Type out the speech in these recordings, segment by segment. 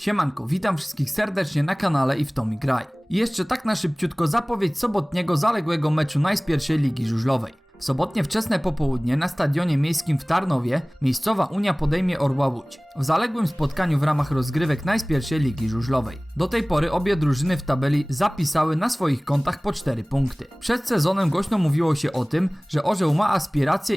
Siemanko, witam wszystkich serdecznie na kanale i w Tomi Graj. I jeszcze tak na szybciutko zapowiedź sobotniego zaległego meczu najspierszej ligi żużlowej. W sobotnie wczesne popołudnie na stadionie miejskim w Tarnowie miejscowa Unia podejmie Orła Łódź w zaległym spotkaniu w ramach rozgrywek najspierszej ligi żużlowej. Do tej pory obie drużyny w tabeli zapisały na swoich kontach po 4 punkty. Przed sezonem głośno mówiło się o tym, że Orzeł ma aspiracje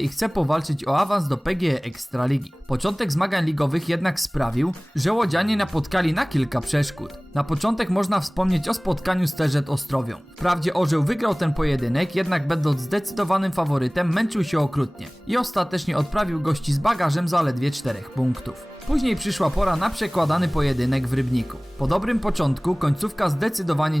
i chce powalczyć o awans do PGE Ekstraligi. Początek zmagań ligowych jednak sprawił, że łodzianie napotkali na kilka przeszkód. Na początek można wspomnieć o spotkaniu z TZ Ostrowią. Wprawdzie Orzeł wygrał ten pojedynek, jednak będąc zdecydowanym faworytem męczył się okrutnie i ostatecznie odprawił gości z bagażem zaledwie 4 punktów. Później przyszła pora na przekładany pojedynek w Rybniku. Po dobrym początku końcówka zdecydowanie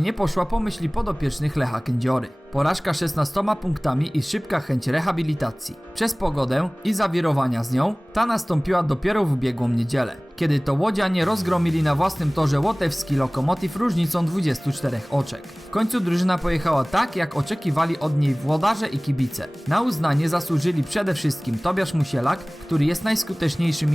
nie poszła po myśli podopiecznych Lecha Kędziory. Porażka 16 punktami i szybka chęć rehabilitacji. Przez pogodę i zawirowania z nią, ta nastąpiła dopiero w ubiegłą niedzielę, kiedy to łodzianie rozgromili na własnym torze łotewski lokomotiv różnicą 24 oczek. W końcu drużyna pojechała tak, jak oczekiwali od niej włodarze i kibice. Na uznanie zasłużyli przede wszystkim Tobiasz Musielak, który jest najskuteczniejszym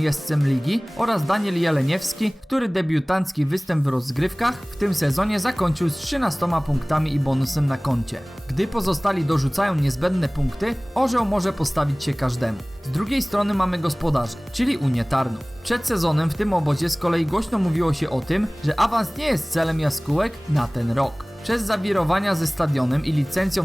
jeźdźcem ligi oraz Daniel Jeleniewski, który debiutancki występ w rozgrywkach w tym sezonie zakończył z 13 punktami i bonusem na koncie. Gdy pozostali dorzucają niezbędne punkty, orzeł może postawić się każdemu. Z drugiej strony mamy gospodarzy, czyli Unię Tarnów. Przed sezonem w tym obozie z kolei głośno mówiło się o tym, że awans nie jest celem jaskółek na ten rok. Przez zawirowania ze stadionem i licencją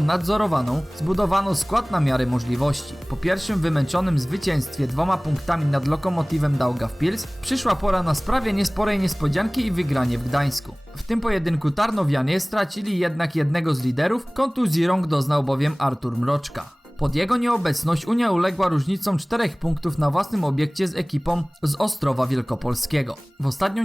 nadzorowaną zbudowano skład na miarę możliwości. Po pierwszym wymęczonym zwycięstwie dwoma punktami nad lokomotywem Daugavpils przyszła pora na sprawienie sporej niespodzianki i wygranie w Gdańsku. W tym pojedynku Tarnowianie stracili jednak jednego z liderów, kontuzji rąk doznał bowiem Artur Mroczka. Pod jego nieobecność Unia uległa różnicą 4 punktów na własnym obiekcie z ekipą z Ostrowa Wielkopolskiego. W ostatnią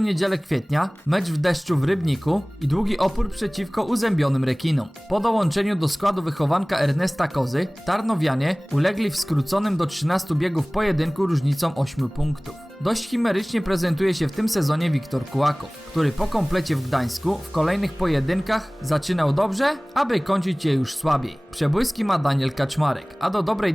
niedzielę kwietnia mecz w deszczu w Rybniku i długi opór przeciwko uzębionym rekinom. Po dołączeniu do składu wychowanka Ernesta Kozy, Tarnowianie ulegli w skróconym do 13 biegów pojedynku różnicą 8 punktów. Dość chimerycznie prezentuje się w tym sezonie Wiktor Kułakow, który po komplecie w Gdańsku w kolejnych pojedynkach zaczynał dobrze, aby kończyć je już słabiej. Przebłyski ma Daniel Kaczmarek, a do dobrej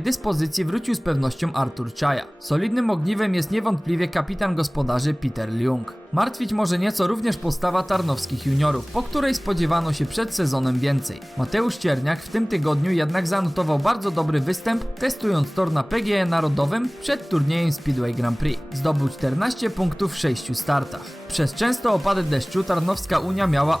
dyspozycji wrócił z pewnością Artur Czaja. Solidnym ogniwem jest niewątpliwie kapitan gospodarzy Peter Ljung. Martwić może nieco również postawa tarnowskich juniorów, po której spodziewano się przed sezonem więcej. Mateusz Cierniak w tym tygodniu jednak zanotował bardzo dobry występ, testując tor na PGE Narodowym przed turniejem Speedway Grand Prix. Zdobył 14 punktów w 6 startach. Przez częste opady deszczu Tarnowska Unia miała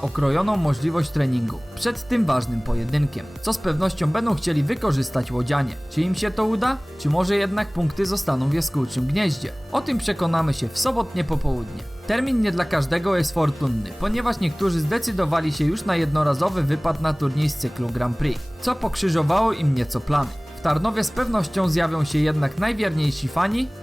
okrojoną możliwość treningu przed tym ważnym pojedynkiem, co z pewnością będą chcieli wykorzystać łodzianie. Czy im się to uda? Czy może jednak punkty zostaną w jaskółczym gnieździe? O tym przekonamy się w sobotnie popołudnie. Termin nie dla każdego jest fortunny, ponieważ niektórzy zdecydowali się już na jednorazowy wypad na turniej z cyklu Grand Prix, co pokrzyżowało im nieco plany. W Tarnowie z pewnością zjawią się jednak najwierniejsi fani,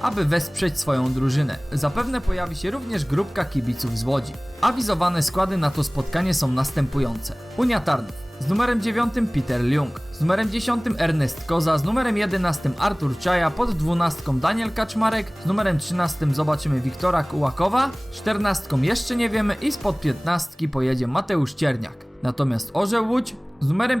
aby wesprzeć swoją drużynę. Zapewne pojawi się również grupka kibiców z Łodzi. Awizowane składy na to spotkanie są następujące. Unia Tarnów. Z numerem 9 Peter Ljung, z numerem 10 Ernest Koza, z numerem 11 Artur Czaja, pod 12 Daniel Kaczmarek, z numerem 13 zobaczymy Wiktora Kułakowa, 14 jeszcze nie wiemy i spod 15 pojedzie Mateusz Cierniak. Natomiast Orzeł Łódź z numerem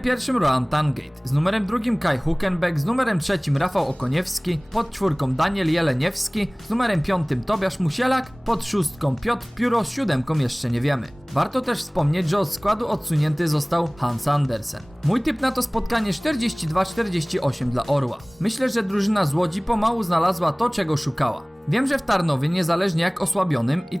pierwszym Roan Tangate, z numerem drugim Kai Huckenbeck, z numerem trzecim Rafał Okoniewski, pod czwórką Daniel Jeleniewski, z numerem piątym Tobiasz Musielak, pod szóstką Piotr Pióro, z siódemką jeszcze nie wiemy. Warto też wspomnieć, że od składu odsunięty został Hans Andersen. Mój typ na to spotkanie 42-48 dla Orła. Myślę, że drużyna z Łodzi pomału znalazła to, czego szukała. Wiem, że w Tarnowie, niezależnie jak osłabionym, i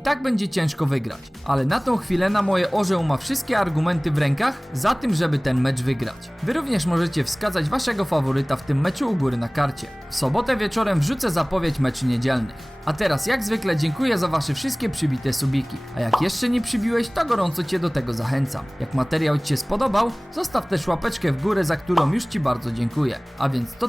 tak będzie ciężko wygrać, ale na tą chwilę na moje orzeł ma wszystkie argumenty w rękach za tym, żeby ten mecz wygrać. Wy również możecie wskazać waszego faworyta w tym meczu u góry na karcie. W sobotę wieczorem wrzucę zapowiedź meczu niedzielnych. A teraz jak zwykle dziękuję za wasze wszystkie przybite subiki, a jak jeszcze nie przybiłeś, to gorąco cię do tego zachęcam. Jak materiał ci się spodobał, zostaw też łapeczkę w górę, za którą już ci bardzo dziękuję. A więc to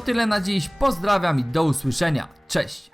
tyle na dziś, pozdrawiam i do usłyszenia. Cześć!